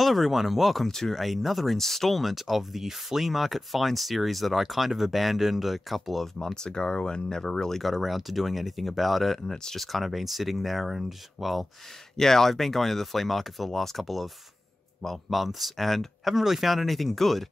Hello, everyone, and welcome to another installment of the Flea Market Find series that I kind of abandoned a couple of months ago and never really got around to doing anything about it. And it's just kind of been sitting there. And, well, yeah, I've been going to the flea market for the last couple of, well, months and haven't really found anything good.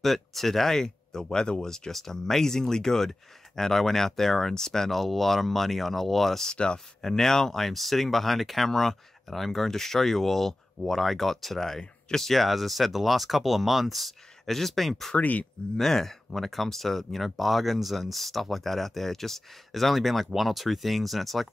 But today, the weather was just amazingly good. And I went out there and spent a lot of money on a lot of stuff. And now I am sitting behind a camera and I'm going to show you all what I got today. Just, yeah, as I said, the last couple of months, it's just been pretty meh when it comes to, you know, bargains and stuff like that out there. It just, there's only been like one or two things, and it's like,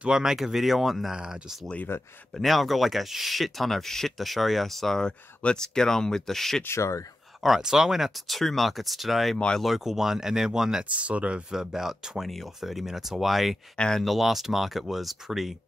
do I make a video on? Nah, just leave it. But now I've got like a shit ton of shit to show you, so let's get on with the shit show. All right, so I went out to two markets today, my local one, and then one that's sort of about 20 or 30 minutes away. And the last market was pretty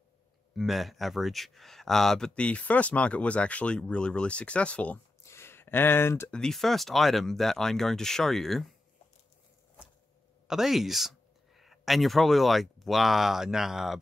meh average. Uh, but the first market was actually really, really successful. And the first item that I'm going to show you are these. And you're probably like, wow, nah,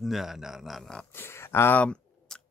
nah, nah, nah, nah. Um,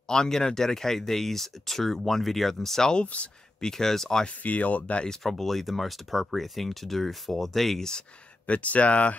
I'm going to dedicate these to one video themselves because I feel that is probably the most appropriate thing to do for these. But, uh,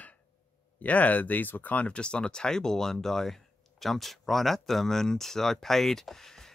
yeah, these were kind of just on a table and I jumped right at them and I paid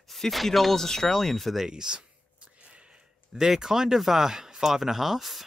$50 Australian for these. They're kind of uh, five and a half,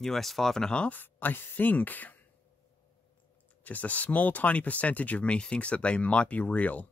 US five and a half. I think just a small tiny percentage of me thinks that they might be real,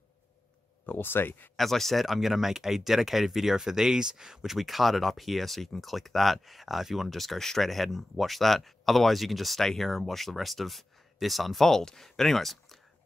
but we'll see. As I said, I'm going to make a dedicated video for these, which we carded up here, so you can click that uh, if you want to just go straight ahead and watch that. Otherwise, you can just stay here and watch the rest of this unfold. But anyways,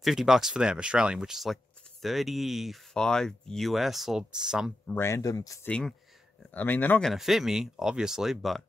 50 bucks for them, Australian, which is like 35 US or some random thing. I mean, they're not going to fit me, obviously, but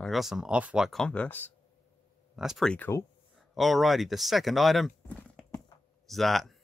I got some off-white Converse. That's pretty cool. Alrighty, the second item is that.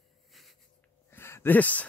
This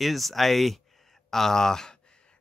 is a uh,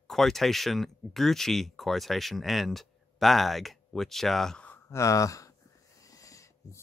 quotation Gucci quotation end bag, which uh, uh,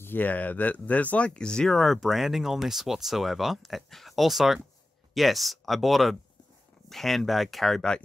yeah, there's like zero branding on this whatsoever. Also, yes, I bought a handbag carry bag.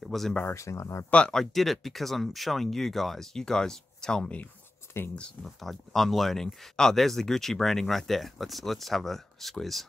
It was embarrassing, I know, but I did it because I'm showing you guys. You guys tell me things. I, am learning. Oh, there's the Gucci branding right there. Let's let's have a squiz.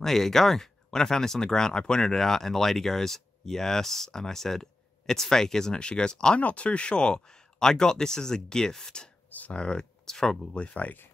There you go. When I found this on the ground, I pointed it out, and the lady goes, "Yes," and I said, "It's fake, isn't it?" She goes, "I'm not too sure. I got this as a gift." So it's probably fake.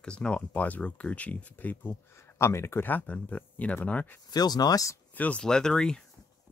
Because no one buys real Gucci for people. I mean, it could happen, but you never know. Feels nice. Feels leathery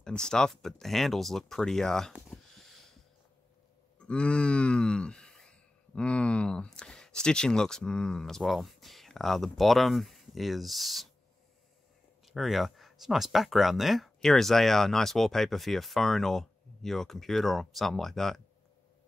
and stuff, but the handles look pretty, uh... Mmm. Mmm. Stitching looks mmm as well. Uh, the bottom is very, uh, it's a nice background there. Here is a uh, nice wallpaper for your phone or your computer or something like that.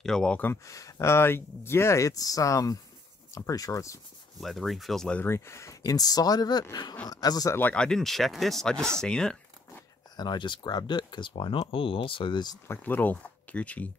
You're welcome. Uh, yeah, it's, um, I'm pretty sure it's leathery, feels leathery. Inside of it, as I said, like, I didn't check this, I just seen it, and I just grabbed it, because why not? Oh, also, there's, like, little Gucci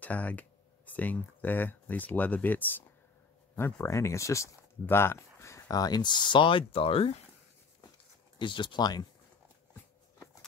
tag thing there, these leather bits. No branding, it's just that. Uh, inside, though, is just plain.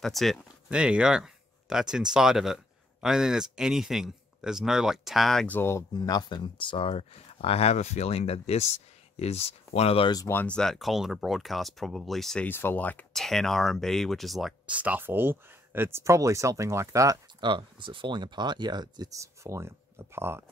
That's it. There you go. That's inside of it. I don't think there's anything there's no like tags or nothing. So I have a feeling that this is one of those ones that Colin Broadcast probably sees for like 10 RMB, which is like stuff all. It's probably something like that. Oh, is it falling apart? Yeah, it's falling apart.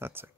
That's okay.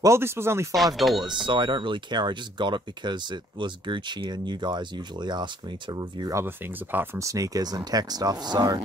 Well, this was only $5, so I don't really care. I just got it because it was Gucci and you guys usually ask me to review other things apart from sneakers and tech stuff. So,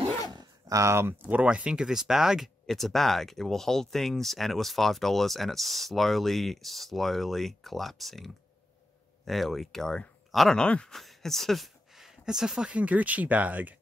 um, what do I think of this bag? it's a bag. It will hold things, and it was $5, and it's slowly, slowly collapsing. There we go. I don't know. It's a, it's a fucking Gucci bag.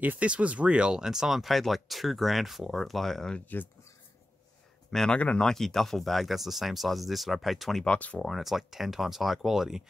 If this was real, and someone paid like two grand for it, like, uh, just, man, I got a Nike duffel bag that's the same size as this that I paid 20 bucks for, and it's like 10 times higher quality.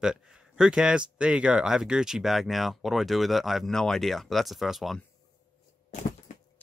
But who cares? There you go. I have a Gucci bag now. What do I do with it? I have no idea. But that's the first one.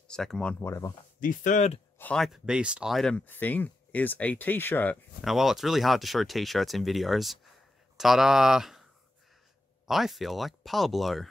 Second one, whatever. The third hype beast item thing is a t-shirt. Now, while it's really hard to show t-shirts in videos, ta-da! I feel like Pablo.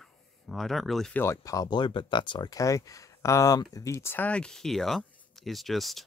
I don't really feel like Pablo, but that's okay. Um, the tag here is just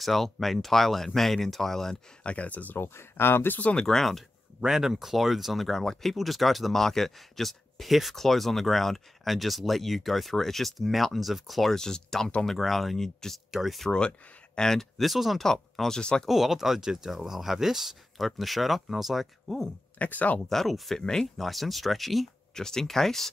XL, made in Thailand, made in Thailand. Okay, that says it all. Um, this was on the ground, random clothes on the ground. Like people just go to the market, just piff clothes on the ground and just let you go through it. It's just mountains of clothes just dumped on the ground and you just go through it. And this was on top. And I was just like, oh, I'll, I'll, I'll have this. Open the shirt up and I was like, oh, XL, that'll fit me. Nice and stretchy, just in case.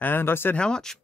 And I said, how much?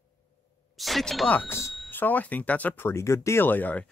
Six bucks. So I think that's a pretty good deal, dealio.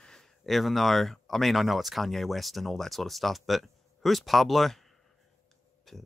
Even though, I mean, I know it's Kanye West and all that sort of stuff, but who's Pablo?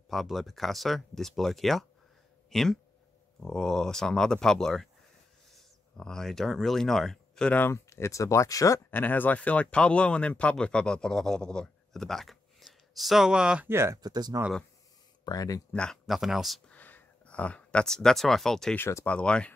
Pablo Picasso? This bloke here? Him? Or some other Pablo? I don't really know. But um, it's a black shirt, and it has, I feel like, Pablo and then Pablo, Pablo, Pablo, Pablo, Pablo at the back. So, uh, yeah, but there's no other branding. Nah, nothing else. Uh, that's that's how I fold t-shirts, by the way.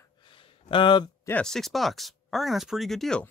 Uh, yeah, six bucks. I reckon that's pretty good deal.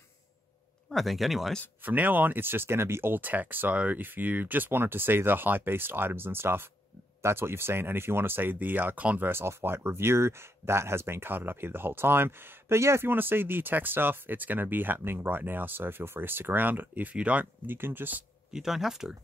I think anyways. From now on, it's just going to be all tech. So if you just wanted to see the hype-beast items and stuff, that's what you've seen. And if you want to see the uh, Converse Off-White review, that has been covered up here the whole time. But yeah, if you want to see the tech stuff, it's going to be happening right now. So feel free to stick around. If you don't, you can just, you don't have to.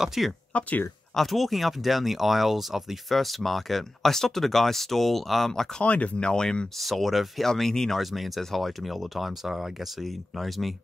Up to you. Up to you. After walking up and down the aisles of the first market, I stopped at a guy's stall. Um, I kind of know him, sort of. I mean, he knows me and says hello to me all the time, so I guess he knows me,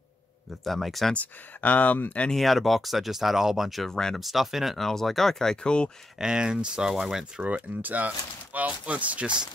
if that makes sense. Um, and he had a box that just had a whole bunch of random stuff in it, and I was like, okay, cool. And so I went through it, and, uh, well, let's just...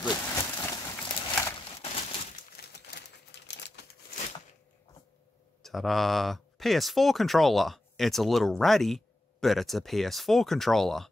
Ta-da! PS4 controller. It's a little ratty, but it's a PS4 controller.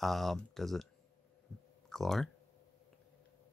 Um, does it glow?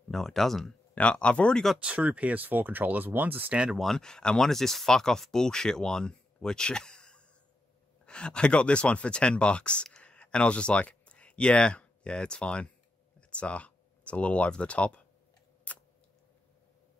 No, it doesn't. Now, I've already got two PS4 controllers. One's a standard one, and one is this fuck off bullshit one, which I got this one for 10 bucks. And I was just like, yeah, yeah, it's fine. It's uh it's a little over the top.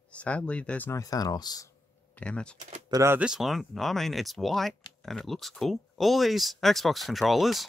Sadly, there's no Thanos. Damn it. But uh, this one, I mean, it's white and it looks cool. All these Xbox controllers,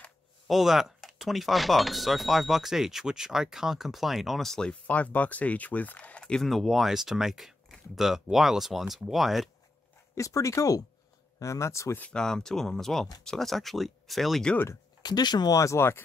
all that 25 bucks, so 5 bucks each, which I can't complain, honestly. 5 bucks each with even the wires to make the wireless ones wired is pretty cool. And that's with um, two of them as well. So that's actually fairly good. Condition-wise, like,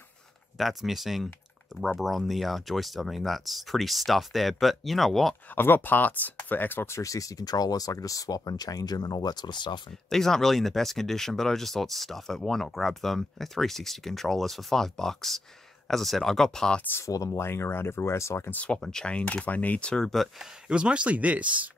that's missing the rubber on the uh, joystick. I mean, that's pretty stuff there. But you know what? I've got parts for Xbox 360 controllers, so I can just swap and change them and all that sort of stuff. And these aren't really in the best condition, but I just thought, stuff it. Why not grab them? They're 360 controllers for five bucks. As I said, I've got parts for them laying around everywhere, so I can swap and change if I need to. But it was mostly this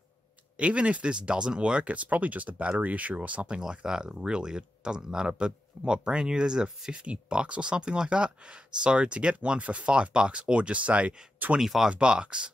even if this doesn't work, it's probably just a battery issue or something like that. Really, it doesn't matter. But what, brand new, there's a 50 bucks or something like that? So to get one for five bucks or just say 25 bucks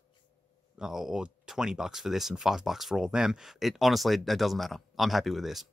uh, or 20 bucks for this and five bucks for all them, it honestly, it doesn't matter. I'm happy with this.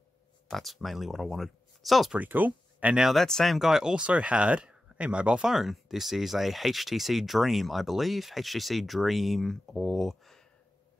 That's mainly what I wanted. So it's pretty cool. And now that same guy also had a mobile phone. This is a HTC Dream, I believe. HTC Dream or...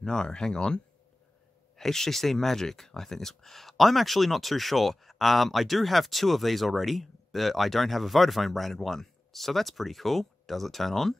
No, hang on. HTC Magic, I think this. I'm actually not too sure. Um, I do have two of these already, but I don't have a Vodafone branded one. So that's pretty cool. Does it turn on?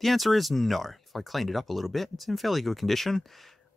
The answer is no. If I cleaned it up a little bit, it's in fairly good condition.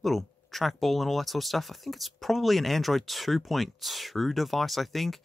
Little trackball and all that sort of stuff. I think it's probably an Android 2.2 device, I think.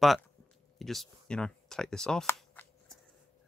But you just, you know, take this off.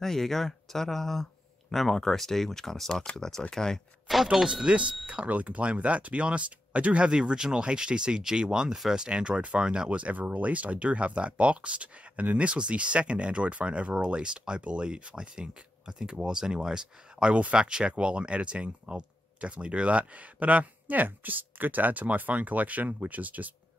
There you go. Ta-da. No micro SD, which kind of sucks, but that's okay. $5 for this, can't really complain with that, to be honest. I do have the original HTC G1, the first Android phone that was ever released. I do have that boxed. And then this was the second Android phone ever released, I believe. I think. I think it was, anyways. I will fact check while I'm editing. I'll definitely do that. But uh, yeah, just good to add to my phone collection, which is just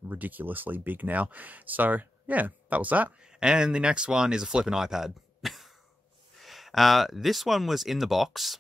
ridiculously big now. So yeah, that was that. And the next one is a flipping iPad. Uh, this one was in the box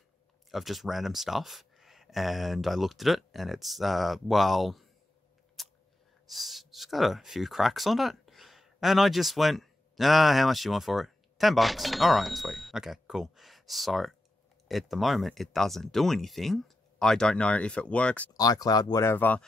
of just random stuff, and I looked at it, and it's uh, well, it's, it's got a few cracks on it, and I just went, ah, how much do you want for it? Ten bucks. All right, sweet. Okay, cool. So at the moment, it doesn't do anything. I don't know if it works, iCloud, whatever.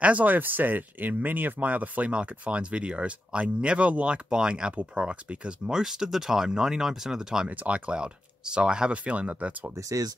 As I have said in many of my other flea market finds videos, I never like buying Apple products because most of the time, 99% of the time, it's iCloud. So I have a feeling that that's what this is.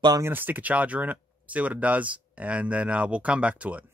But I'm going to stick a charger in it, see what it does, and then uh, we'll come back to it.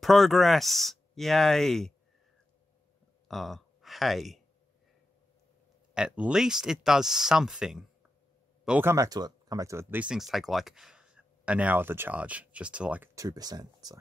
Progress! Yay! Uh, hey. At least it does something. But we'll come back to it. Come back to it. These things take like an hour to charge, just to like 2%. So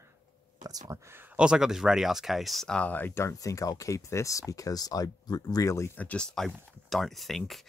that's fine. Also, I got this Radius case. Uh, I don't think I'll keep this because I really, I just, I don't think.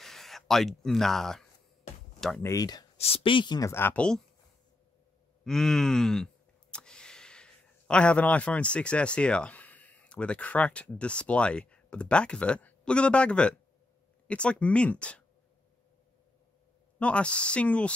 I, nah, don't need. Speaking of Apple, mmm, I have an iPhone 6S here with a cracked display. But the back of it, look at the back of it. It's like mint. Not a single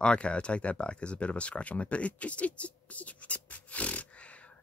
okay, I take that back. There's a bit of a scratch on there, but it just it's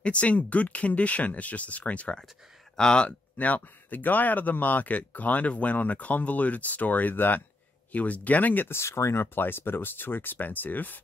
it's in good condition. It's just the screen's cracked. Uh, now the guy out of the market kind of went on a convoluted story that he was gonna get the screen replaced, but it was too expensive.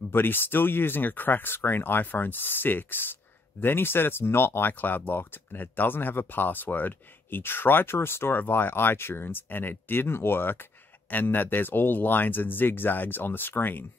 But he's still using a cracked screen iPhone 6. Then he said it's not iCloud locked and it doesn't have a password. He tried to restore it via iTunes and it didn't work and that there's all lines and zigzags on the screen.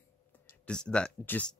Does that just,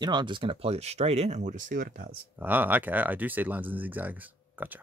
you know, I'm just going to plug it straight in and we'll just see what it does. Oh, okay. I do see lines and zigzags. Gotcha.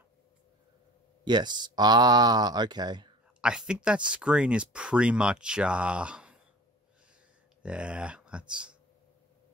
Yes. Ah, okay. I think that screen is pretty much, uh, yeah, that's,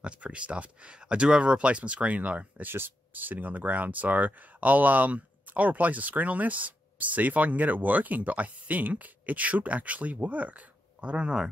that's pretty stuffed. I do have a replacement screen though. It's just sitting on the ground. So I'll, um, I'll replace the screen on this see if I can get it working, but I think it should actually work. I don't know.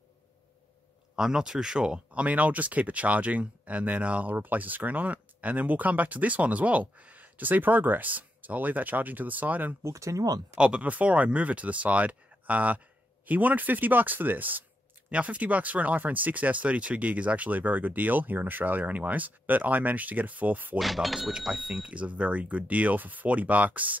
I'm not too sure. I mean, I'll just keep it charging and then uh, I'll replace the screen on it. And then we'll come back to this one as well to see progress. So I'll leave that charging to the side and we'll continue on. Oh, but before I move it to the side, uh, he wanted 50 bucks for this. Now, 50 bucks for an iPhone 6s 32 gig is actually a very good deal here in Australia anyways, but I managed to get it for 40 bucks, which I think is a very good deal for 40 bucks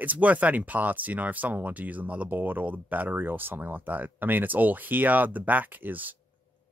it's worth that in parts, you know, if someone wanted to use the motherboard or the battery or something like that. I mean, it's all here. The back is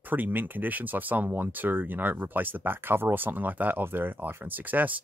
pretty mint condition. So if someone wanted to, you know, replace the back cover or something like that of their iPhone 6S,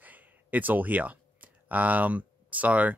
it's all here. Um, so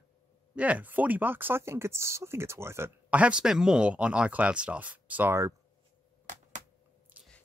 yeah, 40 bucks. I think it's, I think it's worth it. I have spent more on iCloud stuff. So,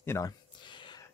you know,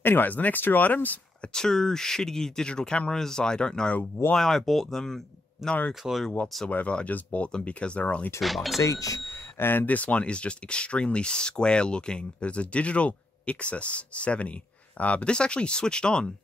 anyways, the next two items are two shitty digital cameras. I don't know why I bought them no clue whatsoever. I just bought them because they're only two bucks each. And this one is just extremely square looking. There's a digital Ixus 70. Uh, but this actually switched on.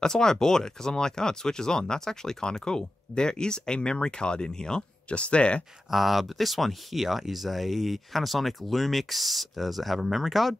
That's why I bought it, because I'm like, oh, it switches on. That's actually kind of cool. There is a memory card in here, just there. Uh, but this one here is a Panasonic Lumix. Does it have a memory card?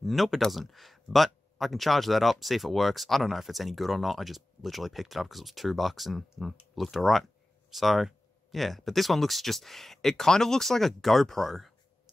Nope, it doesn't. But I can charge that up, see if it works. I don't know if it's any good or not. I just literally picked it up because it was two bucks and, and looked all right. So, yeah. But this one looks just, it kind of looks like a GoPro.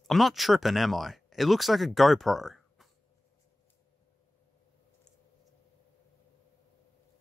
I'm not tripping, am I? It looks like a GoPro.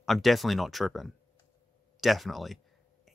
I'm definitely not tripping. Definitely.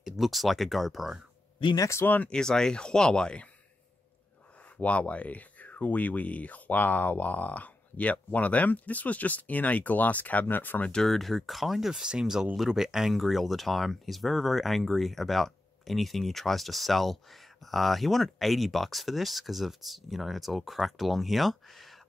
It looks like a GoPro. The next one is a Huawei. Huawei. Huawei. Huawei. Yep, one of them. This was just in a glass cabinet from a dude who kind of seems a little bit angry all the time. He's very, very angry about anything he tries to sell. Uh, he wanted 80 bucks for this because it's, you know, it's all cracked along here.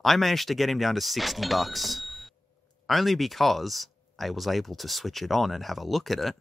I managed to get him down to 60 bucks. Only because I was able to switch it on and have a look at it.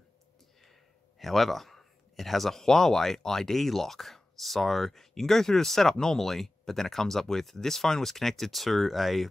However, it has a Huawei ID lock. So you can go through the setup normally, but then it comes up with this phone was connected to a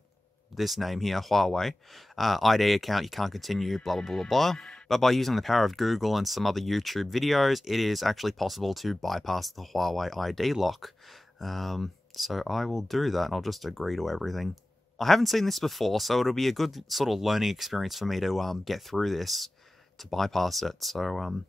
this name here, Huawei uh, ID account. You can't continue, blah blah blah blah blah. But by using the power of Google and some other YouTube videos, it is actually possible to bypass the Huawei ID lock. Um, so I will do that, and I'll just agree to everything. I haven't seen this before, so it'll be a good sort of learning experience for me to um, get through this to bypass it. So um,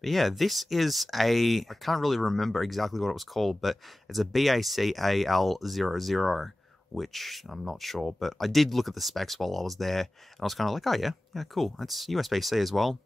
but yeah, this is a, I can't really remember exactly what it was called, but it's a BACAL00, which I'm not sure, but I did look at the specs while I was there, and I was kind of like, oh yeah, yeah, cool. It's USB-C as well,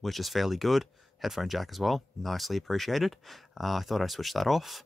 which is fairly good. Headphone jack as well, nicely appreciated. Uh, I thought I'd switch that off.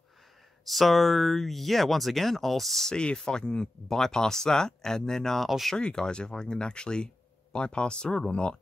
So yeah, once again, I'll see if I can bypass that, and then uh, I'll show you guys if I can actually bypass through it or not.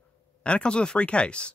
And it comes with a free case.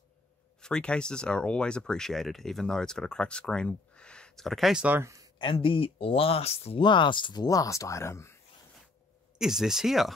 Free cases are always appreciated, even though it's got a cracked screen. It's got a case though. And the last, last, last item is this here.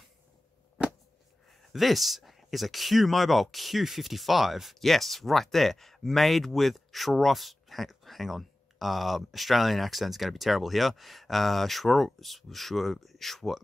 This is a Q Mobile Q55. Yes, right there. Made with Swarovski. Hang, hang on. Uh, Australian accent's going to be terrible here. Uh, Schwar, Schwar, Schwar,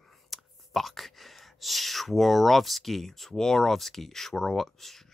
fuck. Swarovski. Swarovski.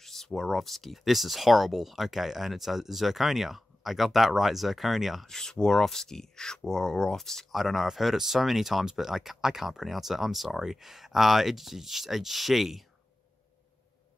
Swarovski. This is horrible. Okay, and it's a zirconia. I got that right, zirconia. Swarovski. Swarovski. I don't know. I've heard it so many times, but I, I can't pronounce it. I'm sorry. Uh, it's, it's, it's she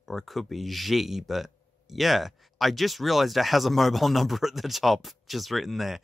or it could be G, but yeah. I just realized it has a mobile number at the top, just written there.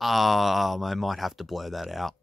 Um, I might have to blow that out.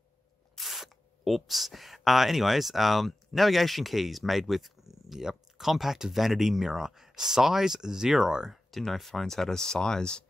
Oops. Uh, anyways, um, navigation keys made with yep, compact vanity mirror, size zero. Didn't know phones had a size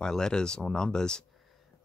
by letters or numbers.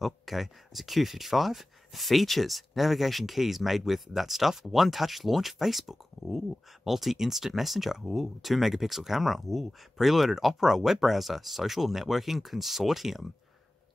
Okay, it's a Q55. Features, navigation keys made with that stuff. One touch launch Facebook. Ooh. Multi instant messenger. Ooh. Two megapixel camera. Ooh. Preloaded Opera web browser. Social networking consortium.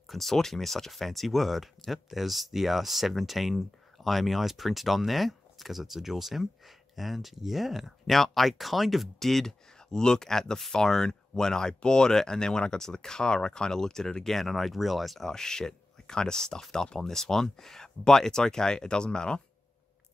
Consortium is such a fancy word. Yep. There's the uh, 17 IMEIs printed on there because it's a dual SIM. And yeah. Now, I kind of did look at the phone when I bought it. And then when I got to the car, I kind of looked at it again and I realized, oh shit, I kind of stuffed up on this one, but it's okay. It doesn't matter.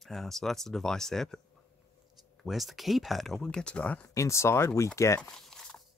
Uh, so that's the device there. But where's the keypad? Oh, we'll get to that. Inside, we get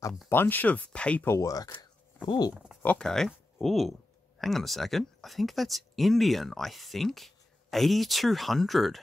a bunch of paperwork. Ooh, okay. Ooh, hang on a second. I think that's Indian, I think. 8,200.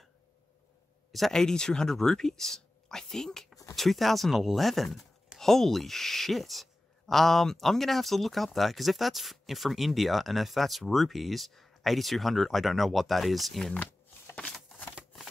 Is that 8,200 rupees? I think. 2011. Holy shit. Um, I'm going to have to look up that because if that's from India and if that's rupees, 8200, I don't know what that is in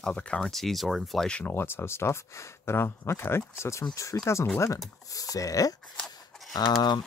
other currencies or inflation, all that sort of stuff. But, uh, okay, so it's from 2011. Fair. Um,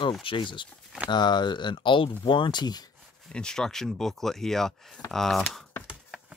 oh, Jesus. Uh, an old warranty instruction booklet here. Uh,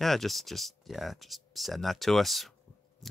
yeah, just, just, yeah, just send that to us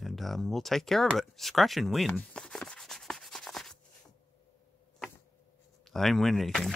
and um, we'll take care of it. Scratch and win. I didn't win anything.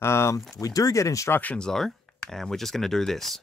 Um, we do get instructions though, and we're just going to do this.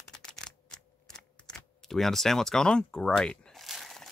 Do we understand what's going on? Great.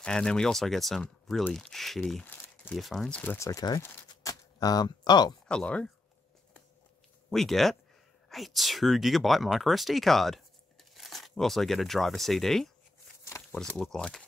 And then we also get some really shitty earphones, but that's okay. Um, oh, hello. We get a 2 gigabyte micro SD card. We also get a driver CD. What does it look like?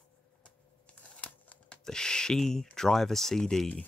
The She driver CD.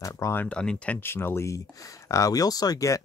That rhymed unintentionally. Uh, we also get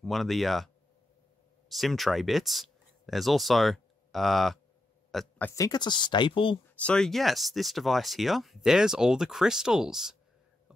one of the uh, SIM tray bits. There's also, uh, a, I think it's a staple. So yes, this device here, there's all the crystals.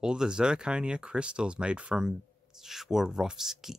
All the zirconia crystals made from Swarovski.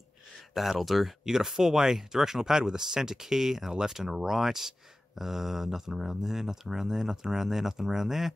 That'll do. You got a four-way directional pad with a center key and a left and a right. Uh, nothing around there, nothing around there, nothing around there, nothing around there.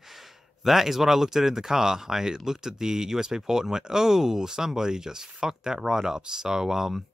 That is what I looked at in the car. I looked at the USB port and went, oh, somebody just fucked that right up. So, um,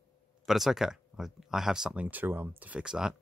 but it's okay. I, I have something to, um, to fix that.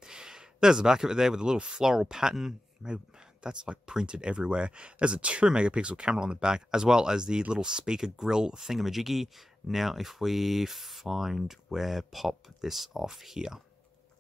There's the back of it there with a little floral pattern. Maybe that's like printed everywhere. There's a 2 megapixel camera on the back, as well as the little speaker grill thingamajiggy. Now, if we find where pop this off here,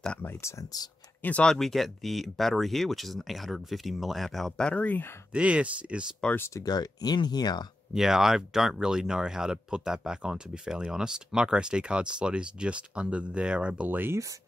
that made sense. Inside we get the battery here, which is an 850 milliamp hour battery. This is supposed to go in here. Yeah, I don't really know how to put that back on, to be fairly honest. Micro SD card slot is just under there, I believe.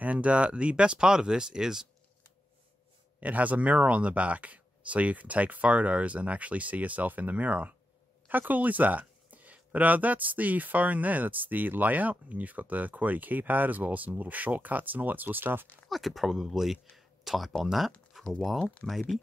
And uh, the best part of this is it has a mirror on the back, so you can take photos and actually see yourself in the mirror. How cool is that? But uh, that's the phone there. That's the layout. And you've got the QWERTY keypad as well as some little shortcuts and all that sort of stuff. I could probably type on that for a while, maybe.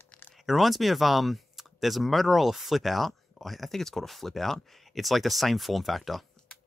It reminds me of, um, there's a Motorola Flip Out. I think it's called a Flip Out. It's like the same form factor.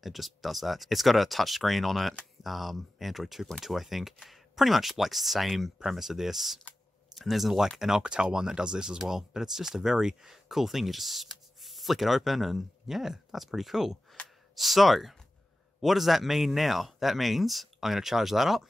It just does that. It's got a touch screen on it. Um, Android 2.2, I think. Pretty much like same premise of this. And there's like an Alcatel one that does this as well. But it's just a very cool thing. You just flick it open and yeah, that's pretty cool. So what does that mean now? That means I'm going to charge that up.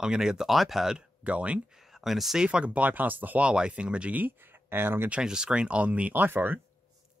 I'm going to get the iPad going. I'm going to see if I can bypass the Huawei thingamajiggy, and I'm going to change the screen on the iPhone,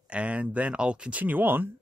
and then I'll continue on,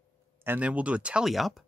and then we'll do a tally up,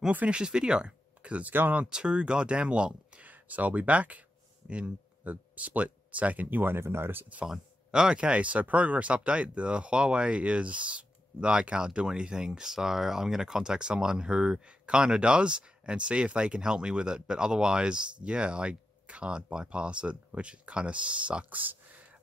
and we'll finish this video because it's going on too goddamn long. So I'll be back in a split second. You won't even notice. It's fine. Okay, so progress update. The Huawei is I can't do anything. So I'm going to contact someone who kind of does and see if they can help me with it. But otherwise, yeah, I can't bypass it, which kind of sucks.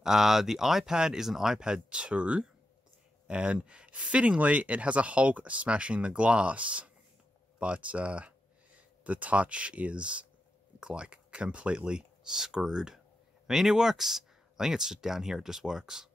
Uh, the iPad is an iPad 2, and fittingly, it has a Hulk smashing the glass. But uh, the touch is like completely screwed. I mean, it works. I think it's just down here, it just works.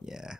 Yeah,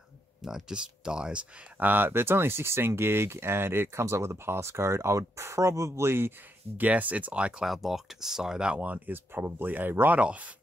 no, it just dies. Uh, but it's only 16 gig and it comes up with a passcode. I would probably guess it's iCloud locked, so that one is probably a write off.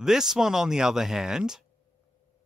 This one, on the other hand,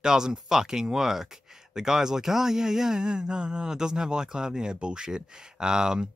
doesn't fucking work. The guy's like, oh, yeah, yeah, no, no, it doesn't have iCloud. Yeah, bullshit. Um,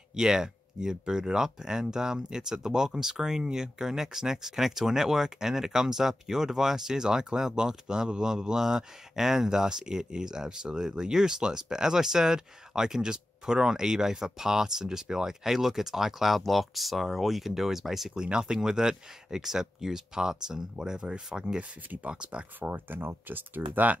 yeah, you boot it up and um, it's at the welcome screen. You go next, next, connect to a network, and then it comes up your device is iCloud locked, blah, blah, blah, blah, blah, and thus it is absolutely useless. But as I said, I can just put it on eBay for parts and just be like, hey, look, it's iCloud locked, so all you can do is basically nothing with it except use parts and whatever. If I can get 50 bucks back for it, then I'll just do that.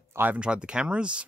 I haven't tried the cameras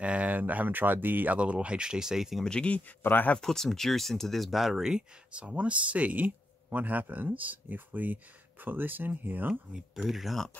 and I haven't tried the other little HTC thingamajiggy, but I have put some juice into this battery, so I want to see what happens if we put this in here and we boot it up.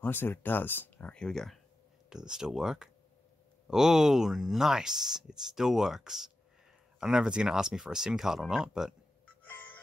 I want to see what it does. All right, here we go. Does it still work? Oh, nice. It still works. I don't know if it's going to ask me for a SIM card or not, but...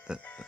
The, the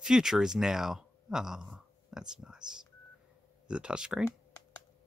future is now. Ah, oh, that's nice. Is it touchscreen?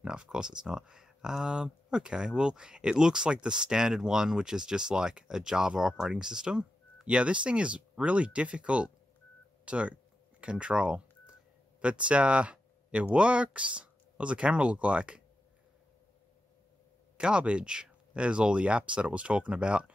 No, of course it's not. Um, okay, well, it looks like the standard one, which is just like a Java operating system. Yeah, this thing is really difficult to control. But, uh, it works. What does the camera look like? Garbage. There's all the apps that it was talking about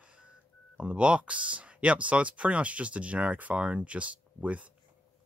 on the box. Yep, so it's pretty much just a generic phone, just with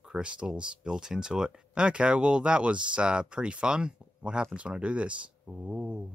crystals built into it. Okay, well, that was uh, pretty fun. What happens when I do this? Ooh.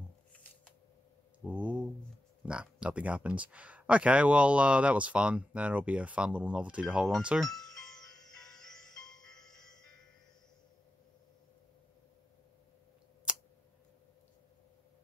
Ooh. Nah, nothing happens. Okay, well, uh, that was fun. That'll be a fun little novelty to hold on to.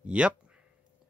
Yep.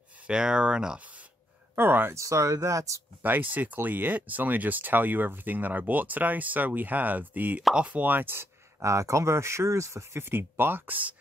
Fair enough. Alright, so that's basically it. So let me just tell you everything that I bought today. So we have the Off-White uh, Converse shoes for 50 bucks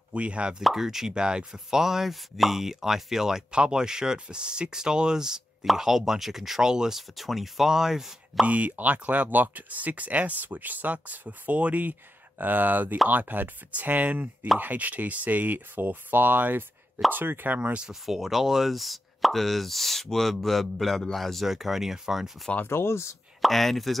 we have the Gucci bag for five, the I Feel Like Pablo shirt for six dollars, the whole bunch of controllers for 25, the iCloud locked 6S, which sucks, for 40, uh, the iPad for 10, the HTC for 5, the two cameras for $4, the blah, blah, blah, blah, Zirconia phone for $5. And if there's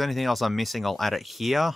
anything else I'm missing, I'll add it here.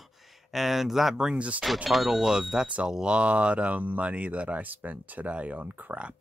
And that brings us to a total of that's a lot of money that I spent today on crap.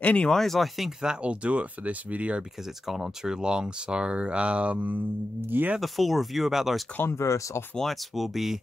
Anyways, I think that will do it for this video because it's gone on too long. So, um, yeah, the full review about those Converse Off-Whites will be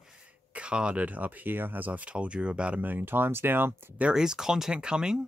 carded up here, as I've told you about a million times now. There is content coming,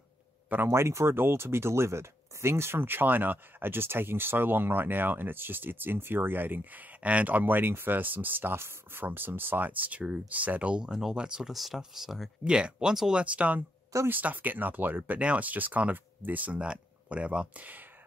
but I'm waiting for it all to be delivered things from China are just taking so long right now and it's just it's infuriating. And I'm waiting for some stuff from some sites to settle and all that sort of stuff. So yeah once all that's done there'll be stuff getting uploaded but now it's just kind of this and that whatever.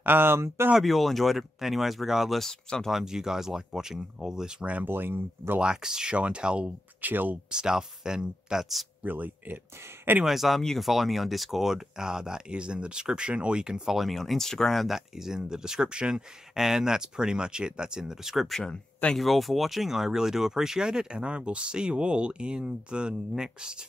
Um, but I hope you all enjoyed it. Anyways, regardless, sometimes you guys like watching all this rambling, relax, show and tell chill stuff, and that's really it. Anyways, um, you can follow me on Discord, uh, that is in the description, or you can follow me on Instagram, that is in the description, and that's pretty much it, that's in the description. Thank you all for watching, I really do appreciate it, and I will see you all in the next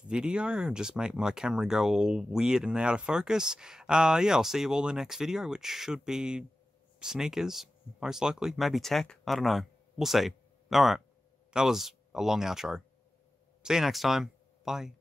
video, just make my camera go all weird and out of focus. Uh, yeah, I'll see you all in the next video, which should be sneakers, most likely, maybe tech, I don't know, we'll see. Alright, that was a long outro. See you next time. Bye.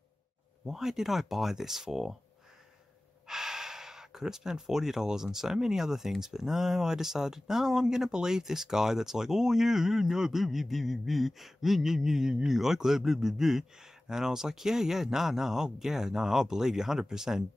Why did I buy this for? I could have spent forty dollars on so many other things, but no, I decided no, I'm gonna believe this guy that's like, oh yeah, yeah, no, iCloud, and I was like, yeah, yeah, nah, nah, I'll, yeah, no, I'll believe you hundred percent.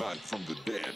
Fucking. from the dead.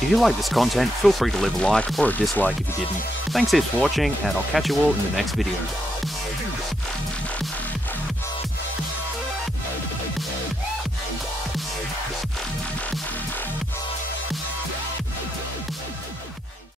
If you like this content, feel free to leave a like or a dislike if you didn't. Thanks for watching, and I'll catch you all in the next video.